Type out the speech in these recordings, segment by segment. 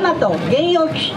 大和現用機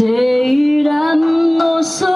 セイランの空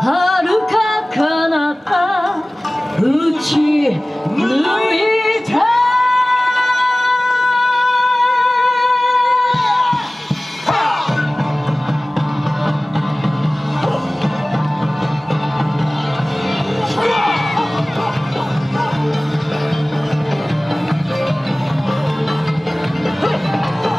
遥か彼方打ち抜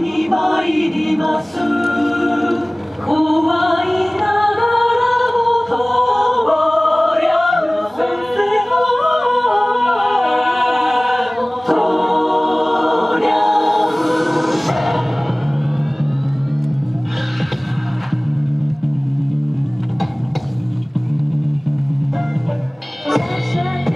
に参ります。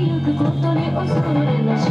ゆくことに恐れなし。